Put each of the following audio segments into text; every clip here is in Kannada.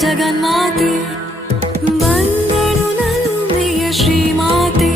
ಜಗನ್ಮಾತೆ, ಬಂದಳು ನಲುಮೆಯ ಶ್ರೀಮಾತೆ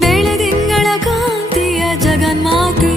ಬೆಳೆದಿಂಗಳ ಕಾಂತಿಯ ಜಗನ್ಮಾತೆ,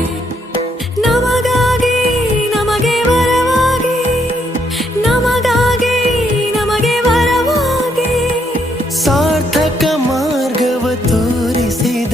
ನಮಗಾಗಿ, ನಮಗೆ ಬರವಾಗಿ ನಮಗಾಗಿ, ನಮಗೆ ಬರವಾಗಿ ಸಾರ್ಥಕ ಮಾರ್ಗವ ತೋರಿಸಿದ,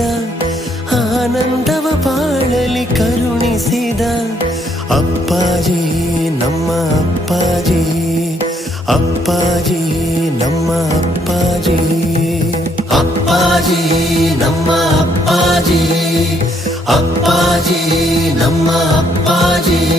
ಆನಂದವ ಪಾಳಲಿ ಕರುಣಿಸಿದ, ಅಪ್ಪಾಜಿ, ನಮ್ಮ ಅಪ್ಪಾಜಿ. ನಮ್ಮ ಅಪ್ಪಾಜಿ. ಅಪ್ಪಾಜಿ ನಮ್ಮ ಅಪ್ಪಾಜಿ. ಅಪ್ಪಾಜಿ ನಮ್ಮ ಅಪ್ಪಾಜಿ.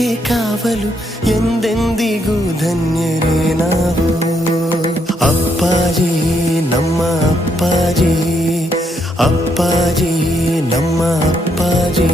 ಜೀವಕ್ಕೆ ಕಾವಲು, ಎಂದೆಂದಿಗೂ ಧನ್ಯರೇ ನಾವು. ಅಪ್ಪಾಜಿ, ನಮ್ಮ ಅಪ್ಪಾಜಿ ಅಪ್ಪಾಜಿ, ನಮ್ಮ ಅಪ್ಪಾಜಿ.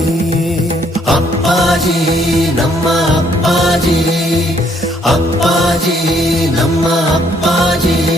ಅಪ್ಪಾಜಿ, ನಮ್ಮ ಅಪ್ಪಾಜಿ ಅಪ್ಪಾಜಿ, ನಮ್ಮ ಅಪ್ಪಾಜಿ.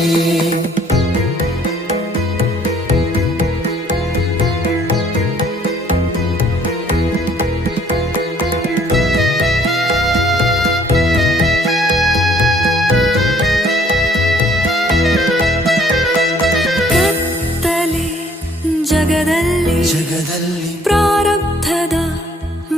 ಪ್ರಾರಬ್ಧದ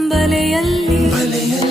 ಬಲೆಯಲ್ಲಿ. ಬಲೆಯಲ್ಲಿ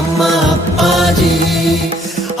ನಮ್ಮ ಅಪ್ಪಾಜಿ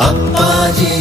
ಅಪ್ಪಾಜಿ,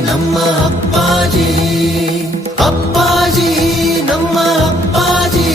ನಮ್ಮ ಅಪ್ಪಾಜಿ ಅಪ್ಪಾಜಿ, ನಮ್ಮ ಅಪ್ಪಾಜಿ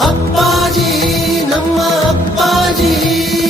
ಅಪ್ಪಾಜಿ, ನಮ್ಮ ಅಪ್ಪಾಜಿ.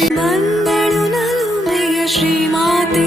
ಬಂದಳು ನಲುಮೆಯ ಶ್ರೀಮಾತೆ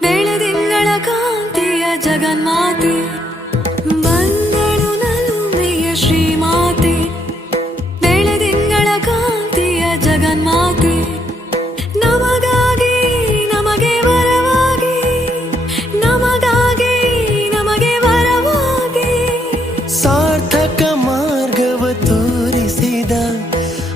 ಬೆಳೆದಿಂಗಳ ಕಾಂತಿಯ ಜಗನ್ಮಾತೆ.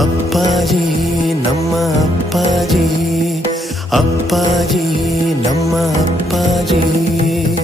ಅಪ್ಪಾಜಿ ನಮ್ಮ ಅಪ್ಪಾಜಿ. ಅಪ್ಪಾಜಿ ನಮ್ಮ ಅಪ್ಪಾಜಿ.